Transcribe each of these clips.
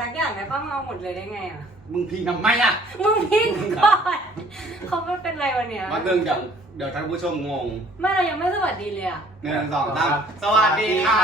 สักอย่างได้ป้ามาเอาหมดเลยได้ไงอะ มึงพิงทำไมอะ มึงพิงก่อนเขาไม่เป็นไรวันเนี้ยมาเดินเดี๋ยวเดี๋ยวท่านผู้ชมงงไม่เรายังไม่สวัสดีเลยอะหนึ่งสองสามสวัสดีค่ะ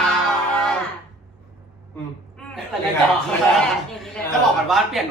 อืมอืมไปเลยต่ออย่างนี้แหละอย่างนี้แหละจะบอกกันว่าเปลี่ยน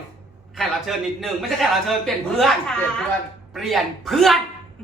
แขกรับเชิญนิดนึง ไม่ใช่แขกรับเชิญเปลี่ยนเพื่อนช้าเปลี่ยนเพื่อนเปลี่ยนเพื่อน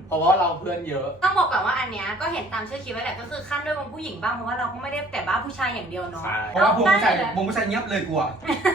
เพราะว่าเราเพื่อนเยอะ ต้องบอกก่อนว่าอันเนี้ยก็เห็นตามชื่อคลิปไว้แหละก็คือขั้นด้วยวงผู้หญิงบ้างเพราะว่าเราก็ไม่ได้แต่บ้าผู้ชายอย่างเดียวเนาะ ใช่เพราะว่าผมผู้ชายเอได้ผมผู้ชายเงียบเลยกลัว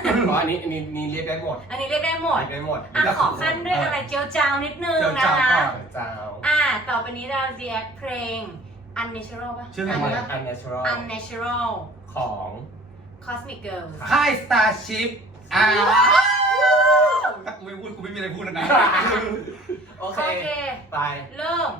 เพราะอันนี้อันนี้นี่เรียกได้หมดอันนี้เรียกได้หมดเรียกได้หมดอะขอขั้นด้วยอะไรเจียวจาวนิดนึงเจ้านะเจ้าคะก่อนเจ้าอะต่อไปนี้เรา react เพลง unnatural ป่ะ ชื่อเพลอังนอะไรนี้ unnatural unnatural ของ cosmic girls ค่าย Starship อ่า กูไม่พูดกูไม่มีอะไรพูดแล้วนะ โอเค โอเค ไป เริ่ม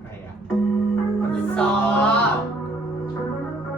ใครอะซอ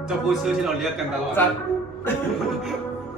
จะพูดชื่อที่เราเรียกกันตลอดจะ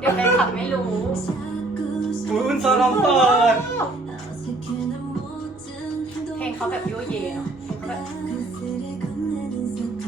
เดี๋ยวแฟนคลับไม่รู้คุณซอลองเปิด เพลงเขาแบบยั่วเยเนาะเขาแบบ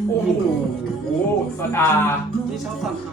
โอ้โหสตาร์นี่ชอบฟังค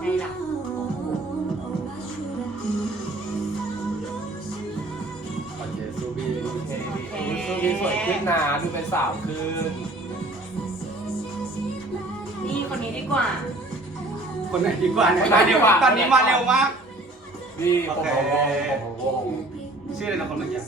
ไงล่ะ ดีซูบีสวยขึ้นนะดูเป็นสาวขึ้น นี่คนนี้ดีกว่าำคนไหนดีกว่าเนี่ยมาเร็วตอนนี้มาเร็วมาก นี่ผมของวงผมของวงชื่ออะไรนะคนเมื่อกี้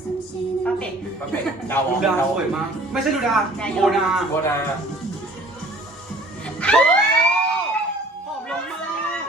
ป้าเป็ดมาเป็นดาวดูดาสวยมาก ไม่ใช่ดูดาดาโบนาโบนาโอ้หอมลงมาก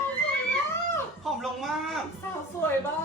หอมลงมากสาวสวยมา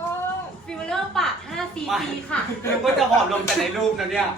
กฟิลเลอร์ปาก 5 cc ค่ะนึกว่าจะหอมลงแต่ในรูปนะเนี่ย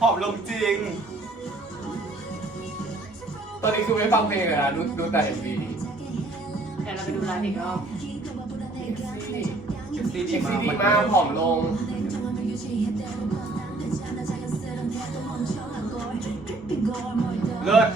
หอมลงจริง ตอนนี้คือไม่ฟังเพลงเลยนะดูดูแต่เอ็มวีเดี๋ยวเราไปดูไลฟ์อีกรอบซีเอ็ดีมมาวีดีมากผอมลง เลิศ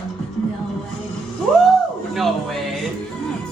no way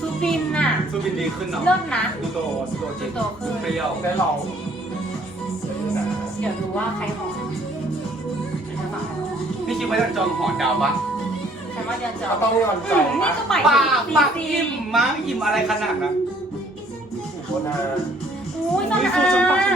ซูบินน่ะซูบินดีขึ้นเนาะเลิศนะดูโตดูโตจริงโตขึ้นเปรี้ยวได้ลองนะเดี๋ยวดูว่าใครหอม คิดว่าจะจองหอดาวปะฉันว่าจะจอก็ต้องยอนใจอืมนี่ก็ไปปากซีปากซีอิ่มมากอิ่มอะไรขนาดนั้นโบนาอุ้ยตอนนี่นั้คือฉันปะน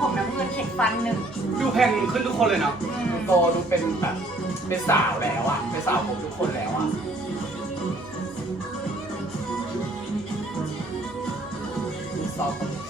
ผมน้ำเงินเข็ดฟันหนึ่งดูแพงขึ้นทุกคนเลยเนาะดูโตดูเป็นแบบเป็นสาวแล้วอะเป็นสาวผมทุกคนแล้วอะดูซอฟต์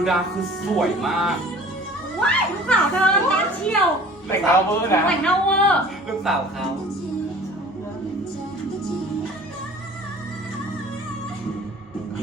ดูดาคือสวยมาก ว้ายลูกสาวเธอแน่เชี่ยวแต่งเท้าเวอร์นะแต่งหน้าเวอร์ลูกสาวเขา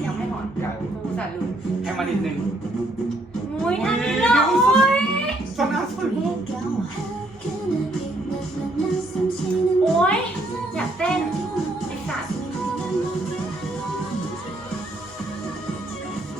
ยังไม่หอนอย่างกูสายลุ้นให้มานิดนึงอุ้ยอันนี้เลยอุ้ยซอนน่าสวยโอ้ยอยากเต้นไอ้สัตว์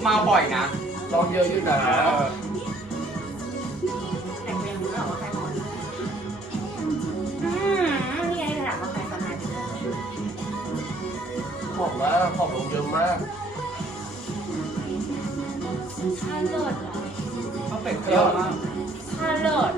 มาบ่อยนะ ลองเยอะอยู่นะแต่งเพลงรู้หรอว่าใครหอนอืมนี่ไงถามว่าใครสมัยผอมมากผอมลงเยอะมากชาเลิศเหรอเขาเป็ดเปรี้ยวมากชาเลิศ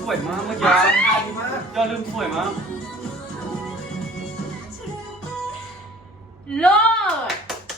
สวยมากเมื่อใหญ่กี้มากยอดลืมสวยมาก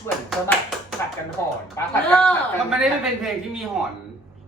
เหมือนจะแบบผัดกันหอนปะผัดเลิกันศผัดกัมันไม่ได้เป็นเพลงที่มีหอน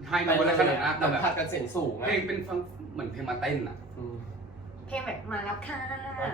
ไฮโน้ตอะไรขนาดนั้นแต่แต่แบบผัดกันเสียงสูงเพลงเป็นฟังเหมือนเพลงมาเต้นอะเพลงแบบมาแล้วค่ะ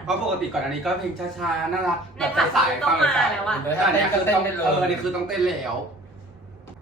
เพราะปกติก่อนอันนี้ก็เพลงช้าๆน่ารักในผับสายๆต้องฟังมาสายแล้วๆอะ แต่อันนี้คือต้องเอออันนี้คือต้องเต้นแล้ว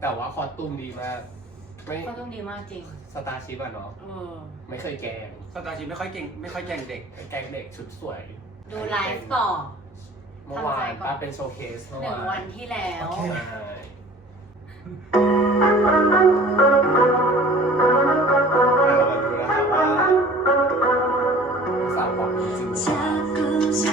แต่ว่าคอสตูมดีมากไม่เขาต้องดีมากจริง สตาร์ชิพอะเนาะเออ ไม่เคยแกล้งสตาร์ชิพไม่ค่อยเก่งไม่ค่อยแกล้งเด็ก แกล้งเด็กชุดสวย ดูไลฟ์ต่อ เมื่อวานป้าเป็นโชว์เคสเมื่อหนึ่งวานวันที่แล้วใช่เรา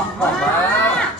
อมหอมมามาก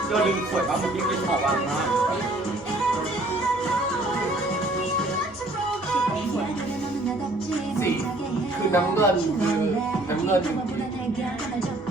กยอดลืมสวยมากเมื่อกี้กินหอมวางมากสีคือน้ำเงินคือน้ำเงิน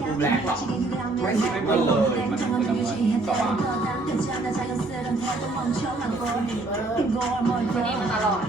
ดูแรงหรอไม่ใช่ไม่เป็นเลยมันคือน้ำเงินสว่างตัวนี้มันอร่อย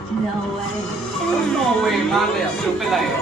โนเวย์มากเลยอะไม่รู้เป็นไรอะ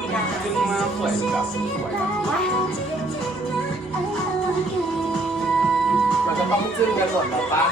ซึ่งมากสวยแบบสวยแบบว้ายมันก็ต้องจึ้งกันหมดแล้วปะ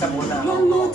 สมมตินะเราลอง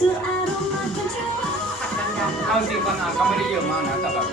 ผัดกันดันเอาจริงๆตอนนั้นก็ไม่ได้เยอะมากนะแต่แบบ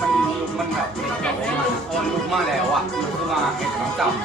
มันลุกมันแบบแบบมาเออลุกมาแล้วอะลุกขึ้นมาเห็นน้องจำ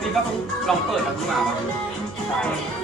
นี่ก็ต้องลองเปิดแล้วขึ้นมาแบบ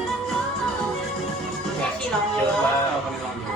ใช่แม่ชีลองเยเยอะอะมากเออคนลองดู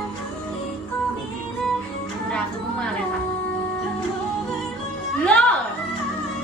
ดาคือเพิ่งมาเลยค่ะเลิศ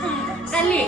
อืมเจลลี่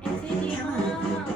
เอ็นซีดีมาก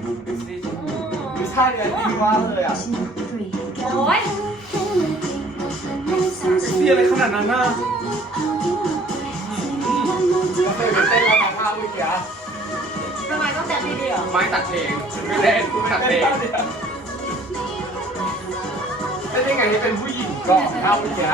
คือใช่เลยดีมากเลยอะโอ้ย เสียอะไรขนาดนั้นน่ะก็เคยไป เต้นแล้วทำท่าเมื่อกี้ทำไมต้องแต่งทีเดียวไม้ตัดเพลงไม่เล่นไม่ตัดเพลงไม่ได้ไงที่เป็นผู้หญิงก่อนท่าเมื่อกี้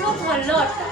ลูกเธอเลิศอะ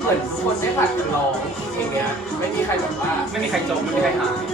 เหมือนทุกคนได้ผัดกันร้องเพลงเนี้ยไม่มีใครแบบว่าไม่มีใครจบไม่มีใครหาย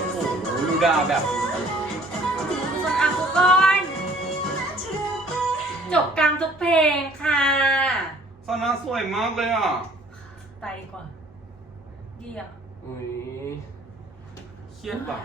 โอ้โหลูดาแบบ จบกลางทุกเพลงค่ะ ซานาสวยมากเลยอะไปดีกว่าดีอะอุ้ยเครียดป่ะ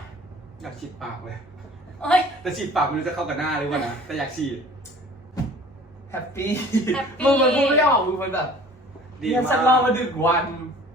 อยากฉีดปากเลย เอ้ย แต่ฉีดปากไม่รู้จะเข้ากับหน้าหรือเปล่านะ แต่อยากฉีด แฮปปี้แฮปปี้มึงมันพูดไม่ออกมึงมันแบบดีเนี่ยมากฉันรอมาดึกวัน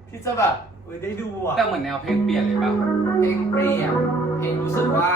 ที่จะแบบเว้ยได้ดูอะแต่เหมือนแนวเพลงเปลี่ยนเลยป่ะ เพลงเปลี่ยนเพลงรู้สึกว่า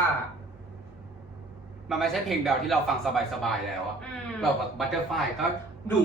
มันไม่ใช่เพลงเดียวที่เราฟังสบายๆแล้วอะอืมแบบบัตเตอร์ไฟก็ดู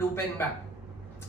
ดูเป็นแบบ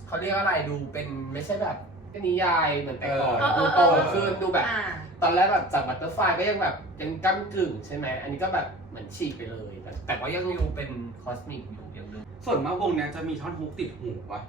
เขาเรียกว่าอะไรดูเป็นไม่ใช่แบบนิยายเหมือนแต่ก่อนเออเอดูอโตเออขึ้นดูแบบ อ่า ตอนแรกแบบจากบัตเตอร์ไฟก็ยังแบบยังก้ากึ่งใช่ไหมอันนี้ก็แบบเหมือนฉีกไปเลยแต่แต่ก็ยังดูเป็นคอสมิกอยู่ยังดูส่วนมากวงเนี้ยจะมีท่อนฮุกติดหูปะ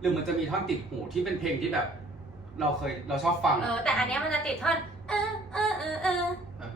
หรือมันจะมีท่อนติดหูที่เป็นเพลงที่แบบ เราเคยเราชอบฟัง เออแต่อันเนี้ยมันจะติดท่อนเออเออเออเออ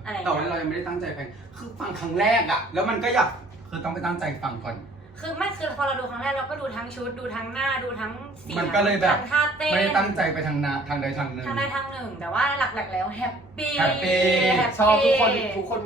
อะไรแต่ว่าเรายังไม่ได้ตั้งใจเพลงคือฟังครั้งแรกอะแล้วมันก็อยากคือต้องไปตั้งใจฟังก่อน คือไม่คือพอเราดูครั้งแรกเราก็ดูทั้งชุดดูทั้งหน้าดูทั้งเสียงมันก็เลยแบบ ทั้งท่าเต้นไม่ได้ตั้งใจไปทางนาทางใดทางหนึ่งทางใดทางหนึ่ง แต่ว่าหลักๆแล้วแฮปปี้แฮปปี้แฮปปี้ชอบทุกคนทุกคน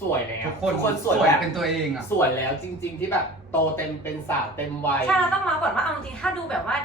สวยแล้วทุกคนทุกคนสวยสวยแบบเป็นตัวเองอะสวยแล้วจริง ๆ ที่แบบโตเต็มเป็นสาวเต็มวัยใช่เราต้องมาก่อนว่าเอาจริงๆถ้าดูแบบว่า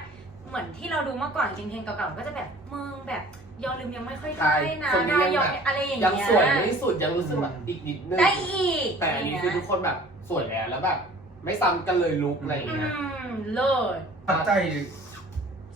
เหมือนที่เราดูเมื่อก่อนจริงๆเพลงเก่าๆก็จะแบบมึงแบบ ยอมลืมยังไม่ค่อยได้นะคนนี้ได้ยังยอมแบบ อะไรอย่างยังเงี้ยสวยไม่สุดยังรู้สึกแบบอีกนิดนึงได้อีกแต่อันนี้คือทุกคนแบบสวยแล้วแล้วแบบไม่ซ้ำกันเลยลุกอะไรอย่างอืเงี้ย มเลิศ ปัจจัย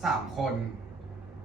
สามคน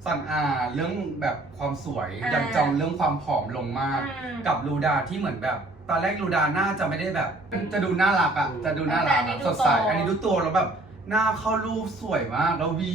ซันอาเรื่องแบบความสวยอ่ายั ยังจองเรื่องความผอมลงมาก อืม กับลูดาที่เหมือนแบบ ตอนแรกลูดาหน้าจะไม่ได้แบบ จะดูน่ารักอะ จะดูน่ารักแต่อันนี้อะดูสดใส โต อันนี้ดูตัวแล้วแบบ หน้าเข้ารูปสวยมาก แล้ววี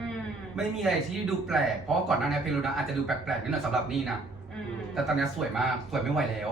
อืม ไม่มีอะไรที่ดูแปลก เพราะว่าก่อนหน้านี้เพลงลูดาอาจจะดูแปลกๆนิดหน่อยสำหรับนี่นะ อืมแต่ตอนนี้สวยมากสวยไม่ไหวแล้ว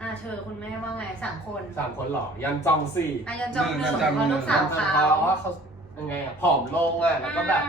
อ่าเธอคุณแม่ว่าไงสามคนสามคนหรอยันจองสี่อายันจองหนึ่งยันจองเพราะลูกสาวเพเขาราะว่าเขายังไงอะผอมลงอะแล้วก็แบบ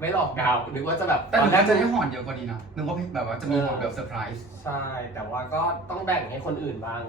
ไม่หลอกดาวนึกว่าจะแบบแต่หนูว่าจะได้หอนเยอะกว่านี้นะนึกว่าแบบว่าจะมีหอนแบบเซอร์ไพรส์ใช่ แต่ว่าก็ต้องแบ่งให้คนอื่นบ้าง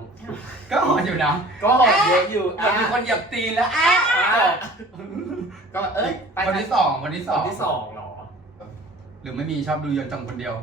ก็หอนอยู่นะก็หอมเยอะอยู่เหมันมีคนเหยียบตีนแล้วอะอะ ก็เอ้ยไปคนที่สองคนที่สคอนงที่สองเหรอ หรือไม่มีชอบดูยอนจังคนเดียว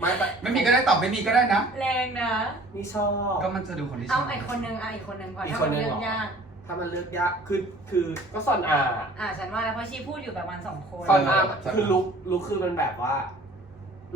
ไม่ไปไม่มีก็ได้ตอบไม่มีก็ได้นะ แรงนะ นี่ชอบ ก็มันจะดูคนที่ชเอาอบไอ้คนนึงอะอีกคนนึงก่อนอีกถ้าคนมันนึงเลืเหรออกยาก ถ้ามันเลือกยากคือคือก็ซอนอาอ่าฉันว่าแล้วเพราะชีพูดอยู่แบบวันสองคน ซอนอาคือลุคลุคคือมันแบบว่า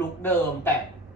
ลุคเดิมแต่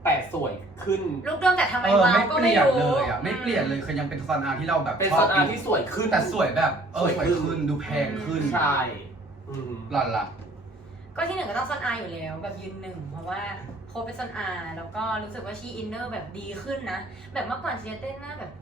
แต่สวยขึ้น ลูกเดิมแต่ทำไมเออว้าไม่วก็เปไม่ลี่ยนรู้เลยอะไม่เปลี่ยนเลยคือยังเป็นซันอาที่เราแบบเป็นชซัอบนอาที่สวยขึ้น แต่สวยแบบเออสสววยยขึ้ขึ้นนดูแพงขึ้นใช่อืมหล่อนล่ะ ก็ที่หนึ่งก็ต้องซอนอาอยู่แล้วแบบยืนหนึ่งเพราะว่าโคชเป็นซอนอาแล้วก็รู้สึกว่าชีอินเนอร์แบบดีขึ้นนะ แบบเมื่อก่อนชีจะเต้นหน้าแบบ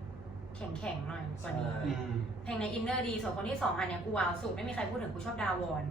แข็งๆหน่อยกว่านี้ใช่อืมเพลงในอินเนอร์ดีส่วนคนที่สองอันเนี้ยกูว้าวสุดไม่มีใครพูดถึงกูชอบดาวอน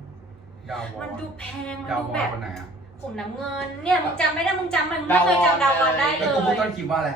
ดาววอมันลดูแพง มันดาวดูวอแบลบคนไหนอะ ผมน้ำเงิน เนี่ยมึงจำไม่ได้มึงจำมันมึงไม่เคยจำดาวอนได้เลแล้วกูพูดยต้นคลิปว่าอะไร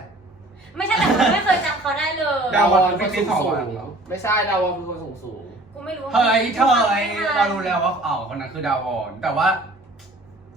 ไม่ใช่แต่มึงไม่เคยจำเขาได้เลย ดาวดาวอนอนเป็เป็นนคคนนสูสูงงไม่ใช่ดาวอนเป็นคนสูงสูงกูไม่รู้เฮ้ยเธอกูฟังไอ้ไม่ทันเรารู้แล้วว่าอ๋อคนนั้นคือดาววอน แต่ว่า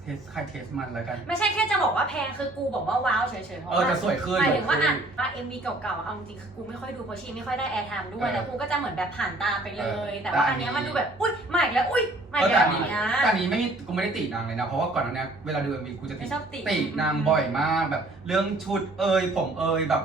เทสใครเทสมันแล้วกัน ไม่ใช่แค่จะบอกว่าแพงคือกูบอกว่าว้าวเฉยๆเพราะเออว่าจะสวยขึ้นหมายถึงว่าสวยขึ้อะนว่าเอ็มวีเก่าๆเอาจริงๆคือกูไม่ค่อยดูเพราะชีไม่ค่อยได้แอร์ไทม์ด้วยเออแล้วกูก็จะเหมือนแบบผ่านตาไปเลยเออแต่ว่าแต่อัอันนนี้เนี้ยมันดูแบบอุ้ยใหม่แล้วอุ้ยใหม่เออแล้แต่วอันอนี้ย่างเงี้ยแต่อันนี้ไม่มีกูไม่ได้ตินางเลยนะ เพราะว่าก่อนหน้านี้เวลาดูเอ็มวีกูจะติไม่ชอบติตินางบ่อยมากแบบ เรื่องชุดเอยผมเอยแบบ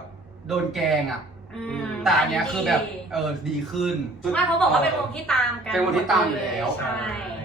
โดนแกล้งอะอืมแต่อันเนี้ยคือแบบเออดีขึ้น ไม่เขาบอกว่าเป็นวงที่ตามกันเป็นวงที่ตามอยู่แล้ว ใช่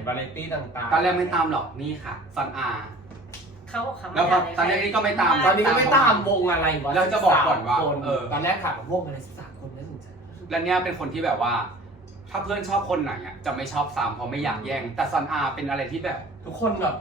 วาไรตี้ต่างๆ ตอนแรกไม่ตามหรอกนี่ค่ะซันอา เขาบอกเขาแล้วพอตอนแรกนี่ก็ไม่ตาม ตอนนี้ก็ไม่ตามวงอะไรวะเราจะบอกก่อนว่าคนเออ ตอนแรกถามว่าวงอะไรสิบสามคนน่าสนใจแล้วเนี่ยเป็นคนที่แบบว่า ถ้าเพื่อนชอบคนไหนอะจะไม่ชอบซ้ำเพราะไม่อยากแย่ง แต่ซันอาเป็นอะไรที่แบบ ทุกคนแบบ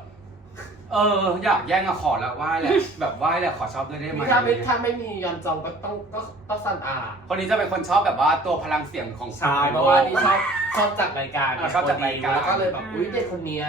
เอออยากแย่งอะขอแล้วไหว้แหละแบบไหว้แหละขอชอบด้วยได้ไหมถ้าไม่ถ้าไม่มียอนจองก็ต้องก็ต้องซันอาคนนี้จะเป็นคนชอบแบบว่าตัวพลังเสียงของใช่เพราะว่านี่ชอบชอบจัดรายการอ่าชอบจัดรายการแล้วก็เลยแบบอุ้ยเด็กคนเนี้ย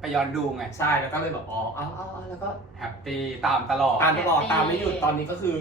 ไปย้อนดูไงใช่แล้วก็เลยแบบอ๋อเอาเอาเอาแล้วก็แฮปปี้ตามตลอดตามตลอดตามไม่หยุดตอนนี้ก็คือ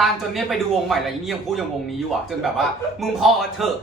ตามจนเนี่ยไปดูวงใหม่แล้วนี่ยังพูดยังวงนี้อยู่อะจนแบบว่ามึงพอเถอะ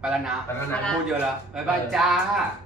ไปแล้วนะไปแล้วนะพูดเยอะแล้วบ๊ายบายจ้าบ